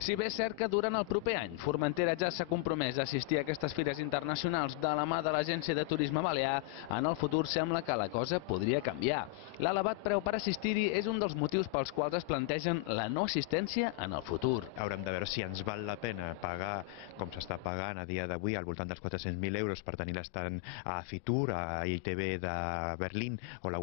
Si bé és cert que durant el proper any Formentera ja s'ha compromès a assistir a aquestes fires internacionals de la mà de l'Agència de Turisme Balear, en el futur sembla que la cosa podria canviar. L'elevat preu per assistir-hi és un dels motius pels quals es plantegen la no assistència en el futur. Haurem de veure si ens val la pena pagar, com s'està pagant a dia d'avui, al voltant dels 400.000 euros per tenir l'estant a Fitur, a ITV de Berlín, o la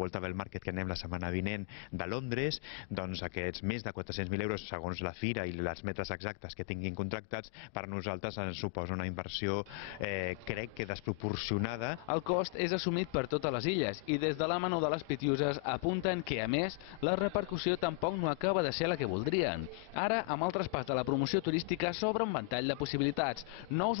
Volta del Market que anem la setmana vinent de Londres, doncs aquests més de 400.000 euros segons la fira i les metres dades exactes que tinguin contractats, per nosaltres ens suposa una inversió, eh, crec que desproporcionada. El cost és assumit per totes les illes i des de la mano de les pitiuses apunten que, a més, la repercussió tampoc no acaba de ser la que voldrien. Ara, amb el traspàs de la promoció turística, s'obre un ventall de possibilitats. Nous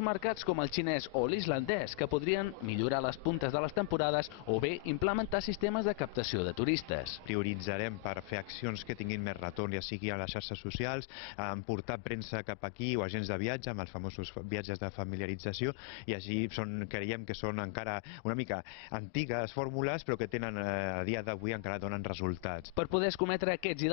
mercats com el xinès o l'islandès, que podrien millorar les puntes de les temporades o bé implementar sistemes de captació de turistes. Prioritzarem per fer accions que tinguin més retorn, ja sigui a les xarxes socials, en portar premsa cap aquí o agents de viatge amb els famosos viatges de familiarització i així són, creiem que són encara una mica antigues fórmules però que tenen eh, a dia d'avui encara donen resultats. Per poder escometre aquests i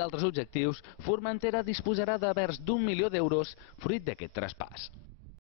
d'altres objectius, Formentera disposarà de vers d'un milió d'euros fruit d'aquest traspàs.